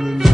Hallelujah.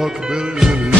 Rockabilly Lily."